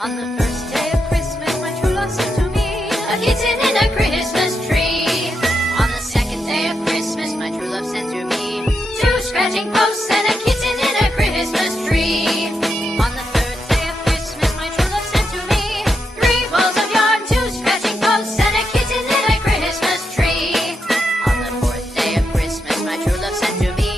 On the first day of Christmas, my true love sent to me a kitten a Christmas tree. On the second day of Christmas, my true love sent to me two scratching posts.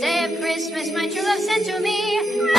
Day of Christmas my true love sent to me.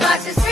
watch.